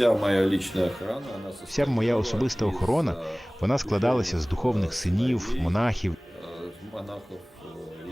Вся моя личная охрана, Вся моя особиста охорона вона складалася з духовних синів, монахів,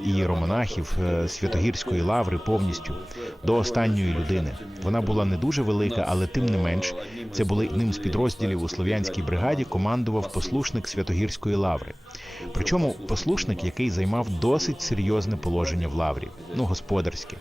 і іеромонахів е, Святогірської лаври повністю до останньої людини. Вона була не дуже велика, але тим не менш, це були одним з підрозділів у слов'янській бригаді. Командував послушник Святогірської лаври. Причому послушник, який займав досить серйозне положення в лаврі, ну господарське.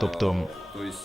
Тобто,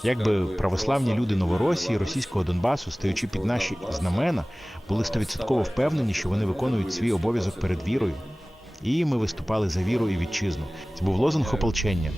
якби православні люди Новоросії, російського Донбасу, стаючи під наші знамена, були стовідсотково впевнені, що вони виконують свій обов'язок перед вірою. І ми виступали за віру і вітчизну. Це був лозунг ополчення.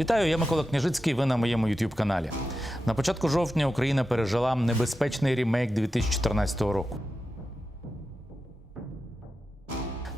Вітаю, я Микола Княжицький. Ви на моєму youtube каналі. На початку жовтня Україна пережила небезпечний ремейк 2014 року.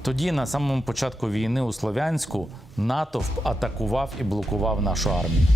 Тоді, на самому початку війни у Слов'янську, натовп атакував і блокував нашу армію.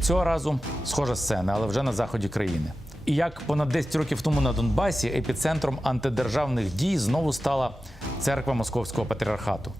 Цього разу схожа сцена, але вже на заході країни. І як понад 10 років тому на Донбасі епіцентром антидержавних дій знову стала церква Московського патріархату.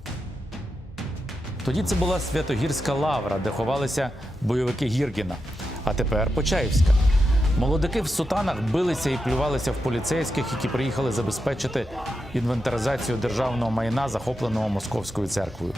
Тоді це була Святогірська лавра, де ховалися бойовики Гіргіна. А тепер Почаївська. Молодики в сутанах билися і плювалися в поліцейських, які приїхали забезпечити інвентаризацію державного майна, захопленого московською церквою.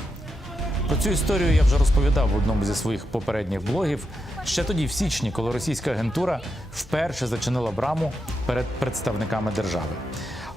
Про цю історію я вже розповідав в одному зі своїх попередніх блогів. Ще тоді, в січні, коли російська агентура вперше зачинила браму перед представниками держави.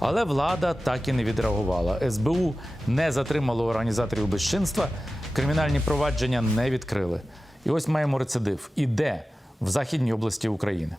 Але влада так і не відреагувала. СБУ не затримало організаторів безчинства, кримінальні провадження не відкрили. І ось маємо рецидив. І де? В Західній області України.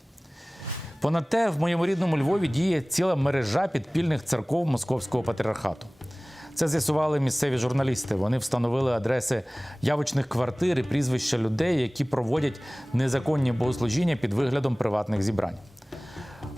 Понад те, в моєму рідному Львові діє ціла мережа підпільних церков Московського патріархату. Це з'ясували місцеві журналісти. Вони встановили адреси явочних квартир і прізвища людей, які проводять незаконні богослужіння під виглядом приватних зібрань.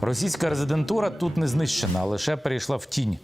Російська резидентура тут не знищена, а лише перейшла в тінь.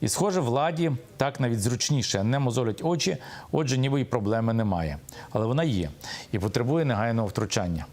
І, схоже, владі так навіть зручніше не мозолять очі, отже, ніби й проблеми немає. Але вона є і потребує негайного втручання.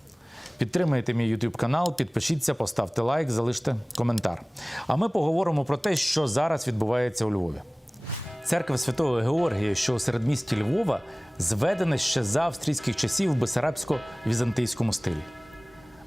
Підтримайте мій YouTube канал, підпишіться, поставте лайк, залиште коментар. А ми поговоримо про те, що зараз відбувається у Львові. Церква Святого Георгія, що у середмісті Львова, зведена ще за австрійських часів в бесарабсько-візантийському стилі.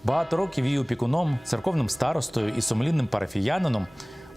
Багато років її опікуном, церковним старостою і сумлінним парафіянином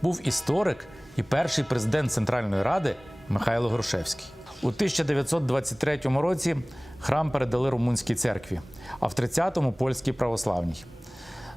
був історик і перший президент Центральної ради Михайло Грушевський. У 1923 році храм передали румунській церкві, а в 30-му польській православній.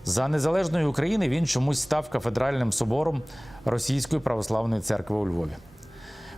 За незалежної України він чомусь став кафедральним собором Російської православної церкви у Львові.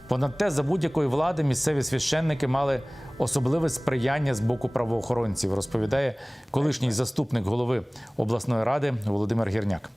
Понад те, за будь-якої влади місцеві священники мали особливе сприяння з боку правоохоронців, розповідає колишній заступник голови обласної ради Володимир Гірняк.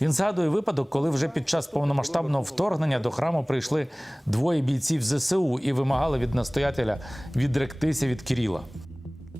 Він згадує випадок, коли вже під час повномасштабного вторгнення до храму прийшли двоє бійців ЗСУ і вимагали від настоятеля відректися від Кирила.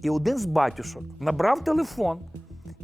І один з батюшок набрав телефон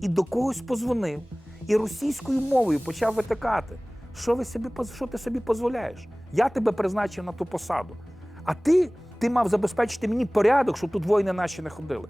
і до когось позвонив, і російською мовою почав витикати. Що ви собі що ти собі дозволяєш? Я тебе призначив на ту посаду. А ти, ти мав забезпечити мені порядок, щоб тут воїни наші не ходили.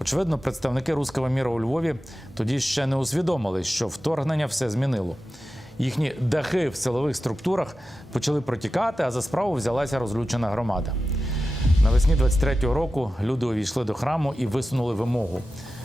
Очевидно, представники руського міра у Львові тоді ще не усвідомили, що вторгнення все змінило. Їхні дахи в силових структурах почали протікати, а за справу взялася розлючена громада. Навесні 23-го року люди увійшли до храму і висунули вимогу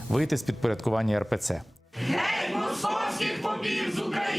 вийти з підпорядкування РПЦ. Геть московських попів з України!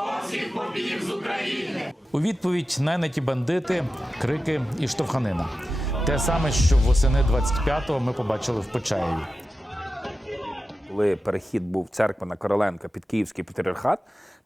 Московських попів з України! У відповідь найняті бандити, крики і штовханина. Те саме, що восени 25-го ми побачили в Почаєві. Коли перехід був церква на Короленка під Київський патріархат,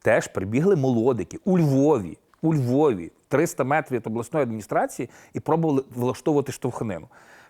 теж прибігли молодики у Львові, у Львові, 300 метрів від обласної адміністрації, і пробували влаштовувати штовханину.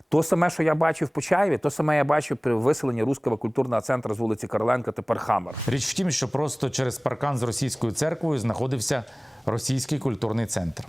То саме, що я бачив в Почаєві, то саме я бачив при виселенні Руського культурного центру з вулиці Короленка, тепер Хамер. Річ в тім, що просто через паркан з російською церквою знаходився російський культурний центр.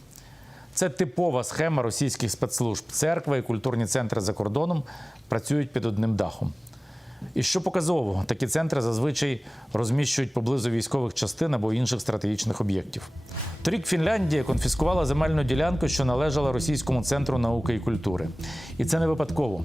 Це типова схема російських спецслужб. Церква і культурні центри за кордоном працюють під одним дахом. І що показово, такі центри зазвичай розміщують поблизу військових частин або інших стратегічних об'єктів. Торік Фінляндія конфіскувала земельну ділянку, що належала російському центру науки і культури. І це не випадково.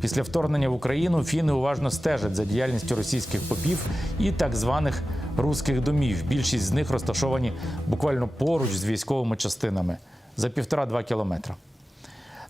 Після вторгнення в Україну фіни уважно стежать за діяльністю російських попів і так званих руських домів. Більшість з них розташовані буквально поруч з військовими частинами за півтора-два кілометра.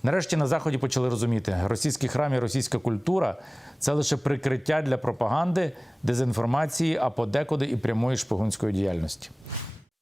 Нарешті на заході почали розуміти, російський храм і російська культура це лише прикриття для пропаганди, дезінформації, а подекуди і прямої шпигунської діяльності.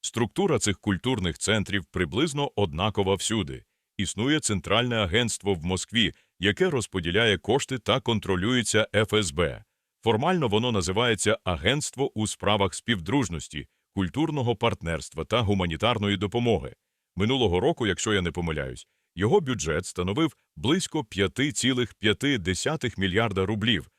Структура цих культурних центрів приблизно однакова всюди. Існує центральне агентство в Москві, яке розподіляє кошти та контролюється ФСБ. Формально воно називається Агентство у справах співдружності, культурного партнерства та гуманітарної допомоги. Минулого року, якщо я не помиляюсь, його бюджет становив близько 5,5 мільярда рублів,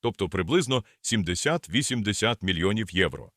тобто приблизно 70-80 мільйонів євро.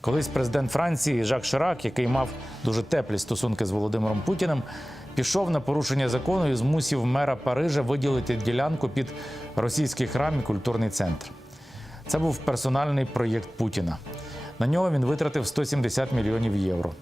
Колись президент Франції Жак Ширак, який мав дуже теплі стосунки з Володимиром Путіним, пішов на порушення закону і змусив мера Парижа виділити ділянку під російський храм і культурний центр. Це був персональний проєкт Путіна. На нього він витратив 170 мільйонів євро.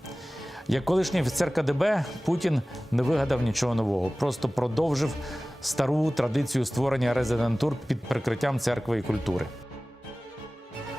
Як колишній офіцер КДБ, Путін не вигадав нічого нового, просто продовжив стару традицію створення резидентур під прикриттям церкви і культури.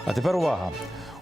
А тепер увага.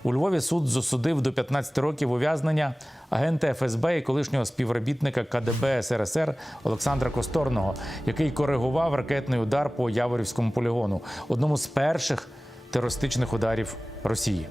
У Львові суд засудив до 15 років ув'язнення агента ФСБ і колишнього співробітника КДБ СРСР Олександра Косторного, який коригував ракетний удар по Яворівському полігону, одному з перших терористичних ударів Росії.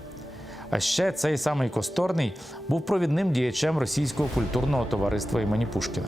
А ще цей самий Косторний був провідним діячем російського культурного товариства імені Пушкіна.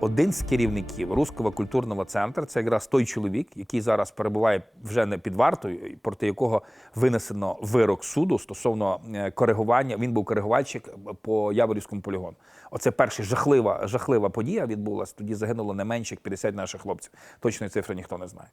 Один з керівників Руського культурного центру це якраз той чоловік, який зараз перебуває вже не під вартою, проти якого винесено вирок суду стосовно е, коригування. Він був коригувальщик по Яворівському полігону. Оце перша жахлива, жахлива подія відбулася. Тоді загинуло не менше як 50 наших хлопців. Точної цифри ніхто не знає.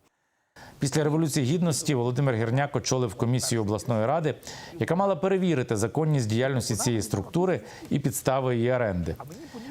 Після революції гідності Володимир Гірняк очолив комісію обласної ради, яка мала перевірити законність діяльності цієї структури і підстави її оренди.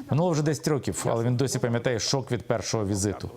Минуло вже 10 років, але він досі пам'ятає шок від першого візиту.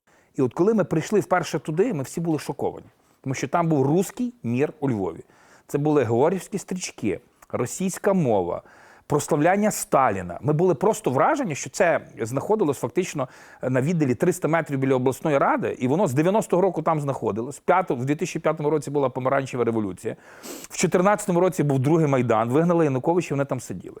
І от коли ми прийшли вперше туди, ми всі були шоковані, тому що там був руський мір у Львові. Це були георгіївські стрічки, російська мова, прославляння Сталіна. Ми були просто вражені, що це знаходилось фактично на відділі 300 метрів біля обласної ради, і воно з 90-го року там знаходилось. В 2005 році була помаранчева революція. В 2014 році був другий майдан. Вигнали Януковича, вони там сиділи.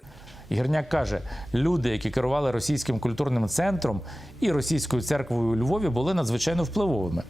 Гірняк каже, люди, які керували російським культурним центром і російською церквою у Львові, були надзвичайно впливовими.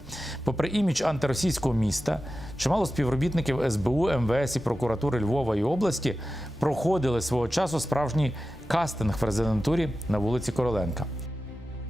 Попри імідж антиросійського міста, чимало співробітників СБУ, МВС і прокуратури Львова і області проходили свого часу справжній кастинг в резидентурі на вулиці Короленка.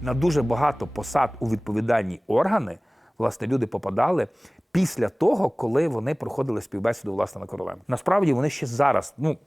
на дуже багато посад у відповідальні органи, власне, люди попадали після того, коли вони проходили співбесіду власне на Короленко. Насправді вони ще зараз, ну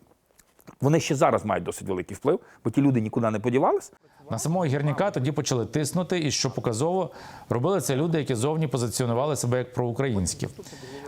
вони ще зараз мають досить великий вплив, бо ті люди нікуди не подівались. На самого гірніка тоді почали тиснути, і що показово робили це люди, які зовні позиціонували себе як проукраїнські.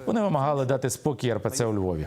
Вони вимагали дати спокій РПЦ у Львові.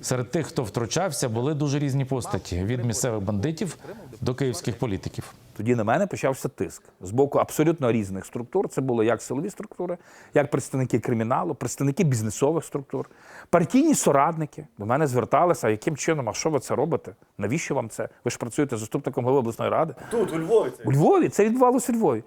Серед тих, хто втручався, були дуже різні постаті від місцевих бандитів до київських політиків. Тоді на мене почався тиск з боку абсолютно різних структур. Це були як силові структури, як представники криміналу, представники бізнесових структур, партійні соратники до мене зверталися. А яким чином, а що ви це робите? Навіщо вам це? Ви ж працюєте заступником голови обласної ради? Тут у Львові у Львові це відбувалося у Львові.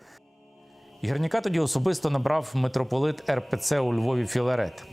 Гірняка тоді особисто набрав митрополит РПЦ у Львові Філарет.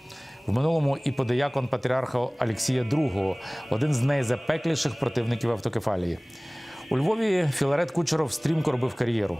В минулому і подиякон патріарха Алексія II, один з найзапекліших противників автокефалії. У Львові Філарет Кучеров стрімко робив кар'єру.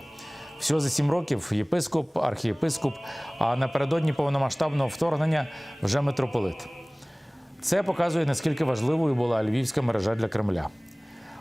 Всього за сім років єпископ, архієпископ, а напередодні повномасштабного вторгнення вже митрополит. Це показує, наскільки важливою була львівська мережа для Кремля.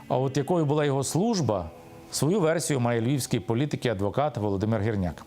А от якою була його служба, свою версію має львівський політик і адвокат Володимир Гірняк.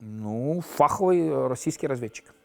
Ну, фаховий російський розвідчик.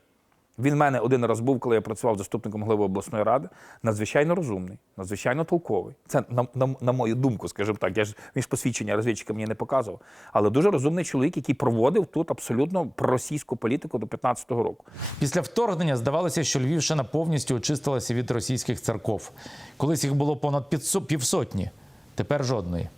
Він в мене один раз був, коли я працював заступником голови обласної ради. Надзвичайно розумний, надзвичайно толковий. Це на, на, на мою думку, скажімо так. Я ж він ж посвідчення розвідчика мені не показував. Але дуже розумний чоловік, який проводив тут абсолютно проросійську політику до 15-го року. Після вторгнення здавалося, що Львівщина повністю очистилася від російських церков. Колись їх було понад півсотні, тепер жодної.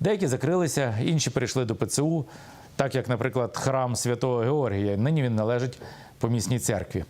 Деякі закрилися, інші перейшли до ПЦУ. так як, наприклад, храм святого Георгія. Нині він належить помісній церкві.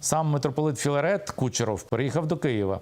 Сам митрополит Філарет Кучеров переїхав до Києва.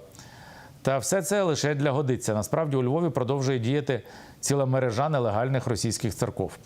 Та все це лише для годиться. Насправді у Львові продовжує діяти ціла мережа нелегальних російських церков.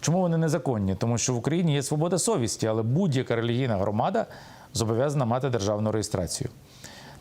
Чому вони незаконні? Тому що в Україні є свобода совісті, але будь-яка релігійна громада зобов'язана мати державну реєстрацію.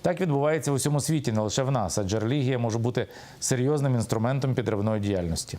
Так відбувається в усьому світі, не лише в нас, адже релігія може бути серйозним інструментом підривної діяльності.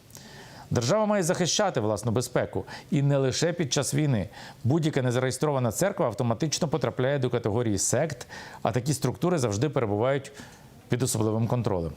Держава має захищати власну безпеку і не лише під час війни. Будь-яка незареєстрована церква автоматично потрапляє до категорії сект, а такі структури завжди перебувають під особливим контролем.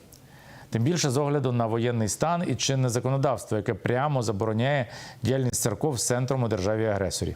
Тим більше з огляду на воєнний стан і чинне законодавство, яке прямо забороняє діяльність церков з центром у державі-агресорі.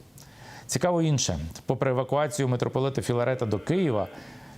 Цікаво інше, попри евакуацію митрополита Філарета до Києва,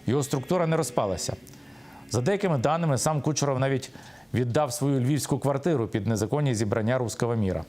його структура не розпалася. За деякими даними, сам Кучеров навіть віддав свою львівську квартиру під незаконні зібрання руського міра.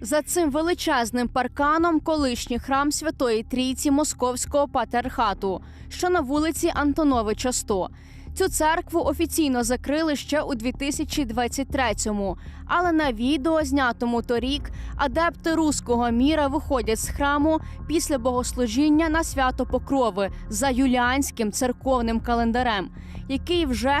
За цим величезним парканом колишній храм Святої Трійці Московського патріархату, що на вулиці Антоновича 100. Цю церкву офіційно закрили ще у 2023-му. Але на відео, знятому торік, адепти руського міра виходять з храму після богослужіння на свято Покрови за юліанським церковним календарем, який вже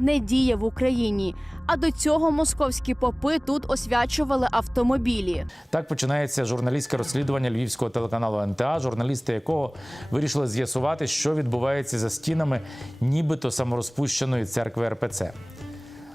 не діє в Україні. А до цього московські попи тут освячували автомобілі. Так починається журналістське розслідування львівського телеканалу НТА, журналісти якого вирішили з'ясувати, що відбувається за стінами нібито саморозпущеної церкви РПЦ.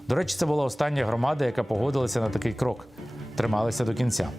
До речі, це була остання громада, яка погодилася на такий крок. Трималися до кінця.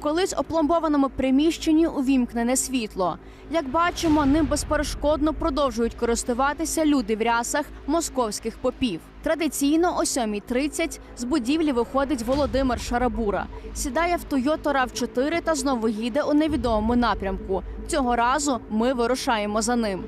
Колись опломбованому приміщенні увімкнене світло. Як бачимо, ним безперешкодно продовжують користуватися люди в рясах московських попів. Традиційно о 7.30 з будівлі виходить Володимир Шарабура, сідає в Toyota rav 4 та знову їде у невідомому напрямку. Цього разу ми вирушаємо за ним.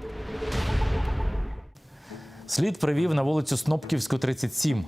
Слід привів на вулицю Снопківську, 37.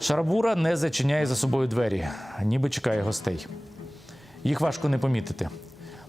Шарабура не зачиняє за собою двері, ніби чекає гостей. Їх важко не помітити.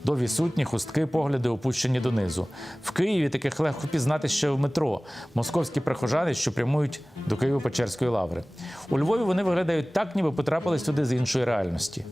Довгі сутні, хустки, погляди опущені донизу. В Києві таких легко пізнати ще в метро. Московські прихожани, що прямують до Києво-Печерської лаври. У Львові вони виглядають так, ніби потрапили сюди з іншої реальності.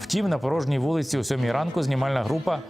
Втім, на порожній вулиці о сьомій ранку знімальна група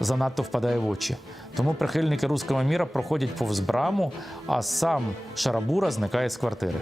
занадто впадає в очі. Тому прихильники руського міра проходять повз браму, а сам Шарабура зникає з квартири.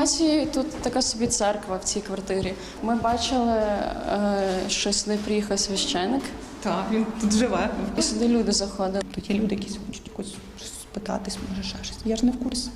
За інформацією, тут така собі церква в цій квартирі. Ми бачили, е, що сюди приїхав священик, Так, він тут живе. і сюди люди заходили. Тут є люди, які хочуть якось спитатись, може ще щось. Я ж не в курсі.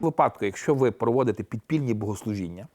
У випадку, якщо ви проводите підпільні богослужіння,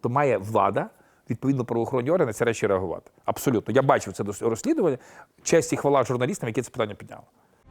то має влада, відповідно правоохоронні органи на ці речі реагувати. Абсолютно. Я бачив це розслідування. Честь і хвала журналістам, які це питання підняли.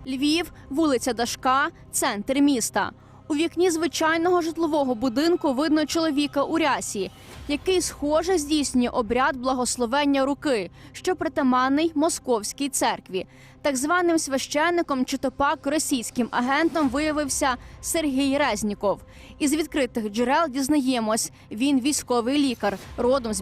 Львів, вулиця Дашка, центр міста. У вікні звичайного житлового будинку видно чоловіка у рясі, який схоже здійснює обряд благословення руки, що притаманний московській церкві. Так званим священником чи то пак російським агентом виявився Сергій Резніков. Із відкритих джерел дізнаємось, він військовий лікар, родом з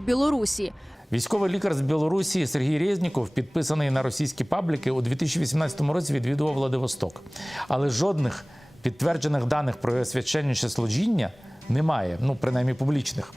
Білорусі. Військовий лікар з Білорусі Сергій Резніков, підписаний на російські пабліки, у 2018 році відвідував Владивосток. Але жодних підтверджених даних про його священніше служіння немає, ну принаймні публічних.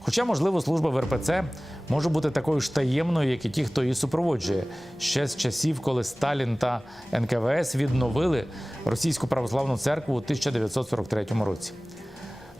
Хоча, можливо, служба в РПЦ може бути такою ж таємною, як і ті, хто її супроводжує, ще з часів, коли Сталін та НКВС відновили російську православну церкву у 1943 році.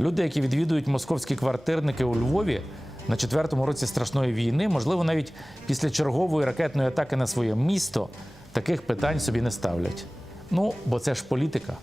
Люди, які відвідують московські квартирники у Львові на четвертому році страшної війни, можливо, навіть після чергової ракетної атаки на своє місто, таких питань собі не ставлять. Ну, бо це ж політика.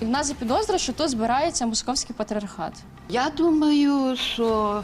І в нас є підозра, що тут збирається московський патріархат. Я думаю, що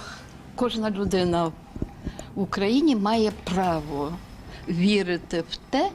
кожна людина в Україні має право вірити в те,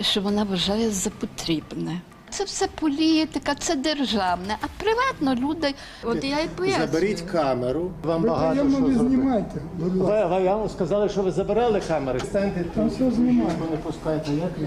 що вона вважає за потрібне. Це все політика, це державне, а приватно люди. От я і пояснюю. Заберіть камеру. Вам багато що не зробити. знімайте, будь ласка. Ви, ви вам сказали, що ви забирали камери. Станьте Там все знімаємо. не пускайте. Як ви?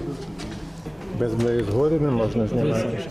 Без моєї згоди не можна знімати.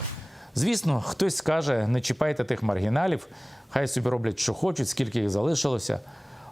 Звісно, хтось скаже: не чіпайте тих маргіналів, хай собі роблять, що хочуть, скільки їх залишилося.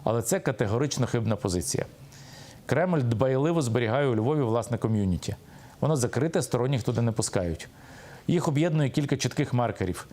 Але це категорично хибна позиція. Кремль дбайливо зберігає у Львові власне ком'юніті. Воно закрите, сторонніх туди не пускають. Їх об'єднує кілька чітких маркерів: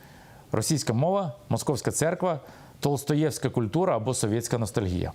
російська мова, московська церква толстоєвська культура або совєтська ностальгія.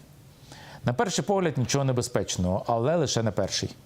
На перший погляд нічого небезпечного, але лише не перший.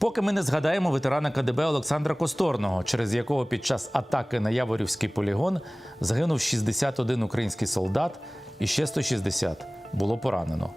Поки ми не згадаємо ветерана КДБ Олександра Косторного, через якого під час атаки на Яворівський полігон загинув 61 український солдат і ще 160 було поранено.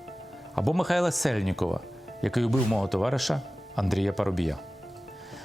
Або Михайла Сельнікова, який убив мого товариша Андрія Парубія.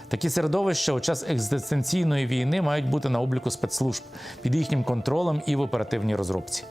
Такі середовища у час екзистенційної війни мають бути на обліку спецслужб під їхнім контролем і в оперативній розробці.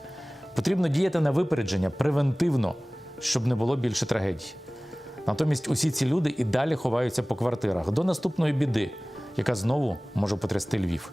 Потрібно діяти на випередження превентивно, щоб не було більше трагедій. Натомість усі ці люди і далі ховаються по квартирах до наступної біди, яка знову може потрясти Львів.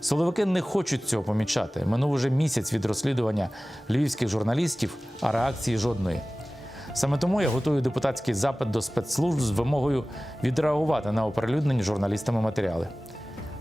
Силовики не хочуть цього помічати. Минув уже місяць від розслідування львівських журналістів, а реакції жодної. Саме тому я готую депутатський запит до спецслужб з вимогою відреагувати на оприлюднені журналістами матеріали.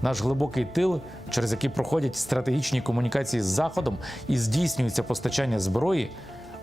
Наш глибокий тил, через який проходять стратегічні комунікації з Заходом і здійснюється постачання зброї,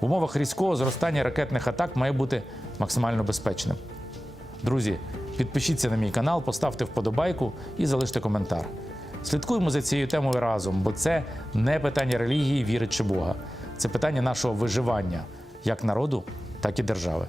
в умовах різкого зростання ракетних атак має бути максимально безпечним. Друзі, підпишіться на мій канал, поставте вподобайку і залиште коментар. Слідкуємо за цією темою разом, бо це не питання релігії, віри чи Бога. Це питання нашого виживання як народу, так і держави.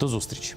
До зустрічі!